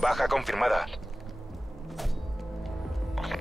Baja confirmada.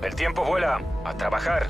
El tiempo vuela. A trabajar.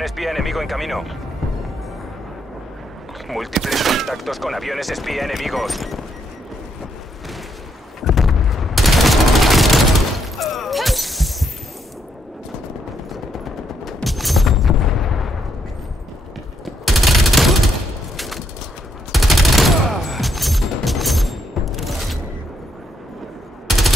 Avión espía enemigo en camino. Múltiples contactos con aviones espía enemigos.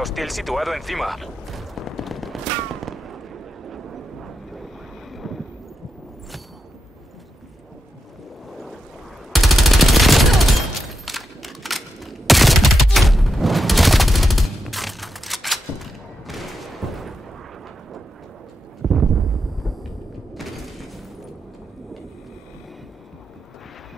Hostil situado encima.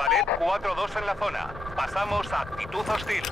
Valet 4-2 en la zona. Pasamos a actitud hostil.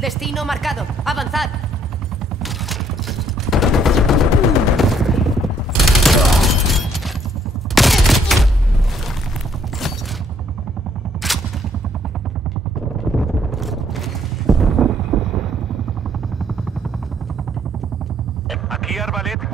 Destino marcado. Avanzad.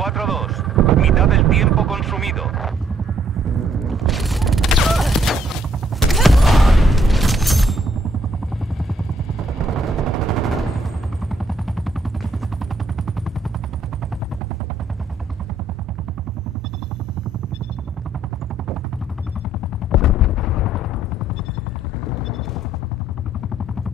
4-2. Mitad del tiempo consumido.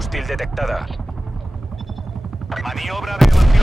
Hostil detectada. Maniobra de evasión.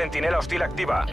Centinela hostil activa.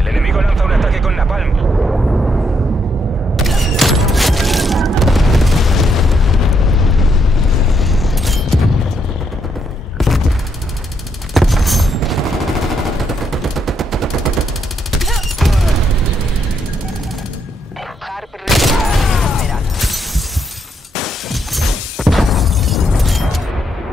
El enemigo lanza un ataque con napalm.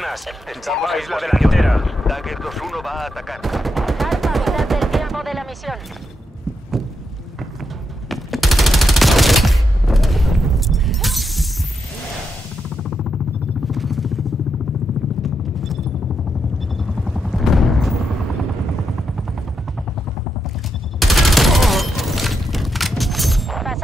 Spetsnaz. Estamos a isla delantera. Dagger 2-1 va a atacar. Alfa, mitad del tiempo de la misión.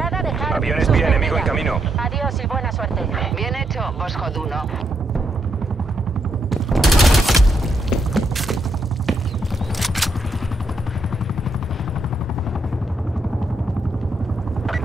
De. Avión espía enemigo en camino. Adiós y buena suerte. Bien hecho, Bosjoduno.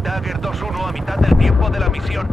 Dagger 2-1 a mitad del tiempo de la misión.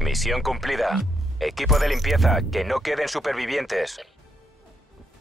Misión cumplida. Equipo de limpieza, que no queden supervivientes.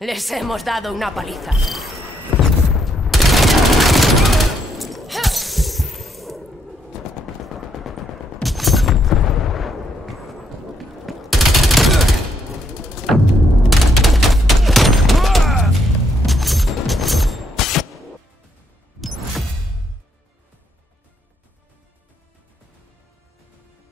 Les hemos dado una paliza.